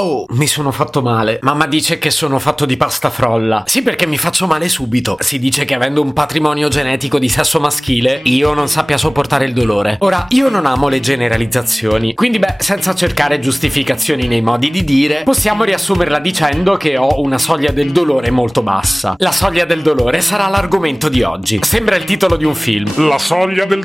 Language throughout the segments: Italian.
Oh, mi sono fatto male. Mamma dice che sono fatto di pasta frolla. Sì, perché mi faccio male subito. Si dice che avendo un patrimonio genetico di sesso maschile, io non sappia sopportare il dolore. Ora, io non amo le generalizzazioni. Quindi, beh, senza cercare giustificazioni nei modi di dire, possiamo riassumerla dicendo che ho una soglia del dolore molto bassa. La soglia del dolore sarà l'argomento di oggi. Sembra il titolo di un film. La soglia del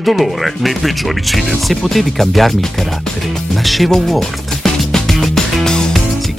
dolore nei peggiori cinema. Se potevi cambiarmi il carattere, nascevo Ward.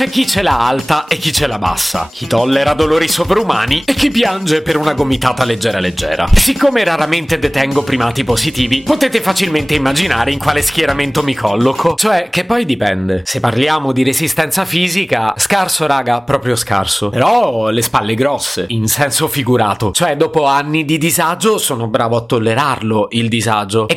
C'è chi ce l'ha alta e chi ce l'ha bassa, chi tollera dolori sovrumani e chi piange per una gomitata leggera leggera. Siccome raramente detengo primati positivi, potete facilmente immaginare in quale schieramento mi colloco. Cioè, che poi dipende. Se parliamo di resistenza fisica, scarso raga, proprio scarso. Però ho le spalle grosse, in senso figurato. Cioè, dopo anni di disagio sono bravo a tollerarlo, il disagio. E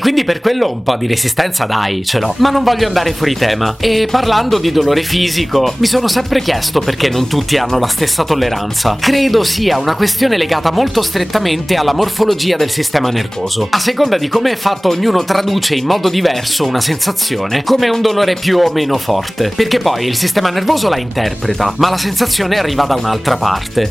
quindi per quello un po' di resistenza dai, ce l'ho. Ma non voglio andare fuori tema. E parlando di dolore fisico, mi sono sempre chiesto perché non tutti hanno la stessa tolleranza. Credo sia una questione legata molto strettamente alla morfologia del sistema nervoso. A seconda di come è fatto, ognuno traduce in modo diverso una sensazione come un dolore più o meno forte. Perché poi il sistema nervoso la interpreta, ma la sensazione arriva da un'altra parte.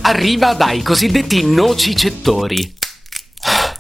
Arriva dai cosiddetti nocicettori.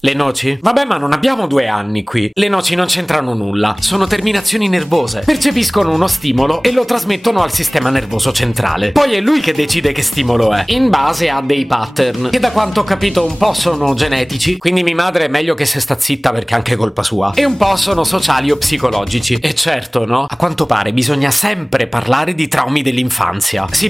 Le noci? Vabbè, ma non abbiamo due anni qui. Le noci non c'entrano nulla. Sono terminazioni nervose. Percepiscono uno stimolo e lo trasmettono al sistema nervoso centrale. Poi è lui che decide che stimolo è, in base a dei pattern, che da quanto ho capito un po' sono genetici, quindi mia madre è meglio che se sta zitta perché è anche colpa sua, e un po' sono sociali o psicologici. E certo, no? A quanto pare bisogna sempre parlare di traumi dell'infanzia. Sì,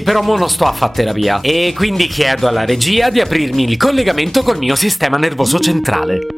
però mo non sto a fare terapia. E quindi chiedo alla regia di aprirmi il collegamento col mio sistema nervoso centrale. Natale.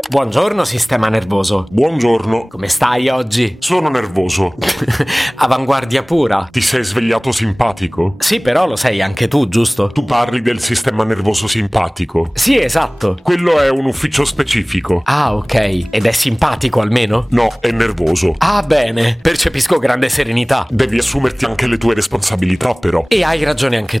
Buongiorno sistema nervoso. Buongiorno. Come stai oggi? Sono nervoso. Avanguardia pura. Ti sei svegliato simpatico? Sì, però lo sei anche tu, giusto? Tu parli del sistema nervoso simpatico. Sì, esatto. Quello è un ufficio specifico. Ah, ok. Ed è simpatico almeno? No, è nervoso. Ah, bene. Percepisco grande serenità. Devi assumerti anche le tue responsabilità, però. E hai ragione anche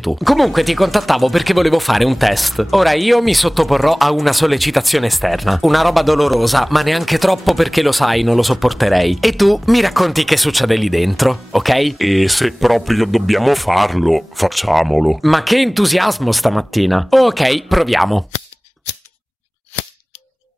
tu. Comunque ti contattavo perché volevo fare un test. Ora io mi sottoporrò a una sollecitazione esterna. Una roba dolorosa, ma neanche troppo perché lo sai, non lo sopporterei. E tu mi racconti che succede lì dentro, ok? E se proprio dobbiamo farlo, facciamolo. Ma che entusiasmo stamattina. Ok, proviamo.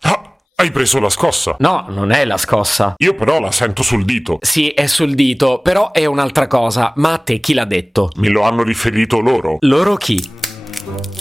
Ah, hai preso la scossa. No, non è la scossa. Io però la sento sul dito. Sì, è sul dito, però è un'altra cosa. Ma a te chi l'ha detto? Me lo hanno riferito loro. Loro chi?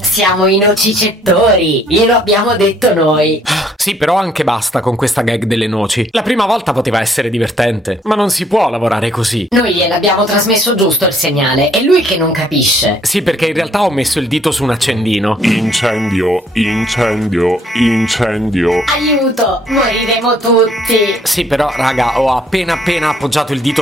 Siamo i nocicettori, glielo abbiamo detto noi. Sì, però anche basta con questa gag delle noci. La prima volta poteva essere divertente, ma non si può lavorare così. Noi gliel'abbiamo trasmesso giusto il segnale, è lui che non capisce. Sì, perché in realtà ho messo il dito su un accendino. Incendio, incendio, incendio. Aiuto, moriremo tutti. Sì, però, raga, ho appena appena appoggiato il dito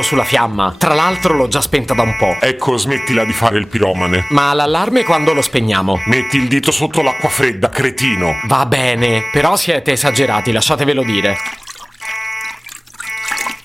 sulla fiamma. Tra l'altro l'ho già spenta da un po'. Ecco, smettila di fare il piromane. Ma l'allarme quando lo spegniamo? Metti il dito sotto l'acqua fredda, cretino. Va bene, però siete esagerati, lasciatevelo dire.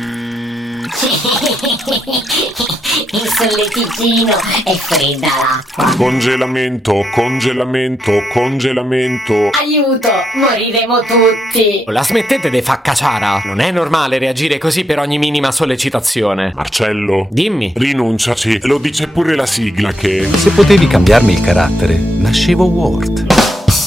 Il solleticino è fredda l'acqua. Congelamento, congelamento, congelamento. Aiuto, moriremo tutti. La smettete di fa cacciara? Non è normale reagire così per ogni minima sollecitazione. Marcello, Dimmi. rinunciaci. Lo dice pure la sigla che... Se potevi cambiarmi il carattere, nascevo Ward.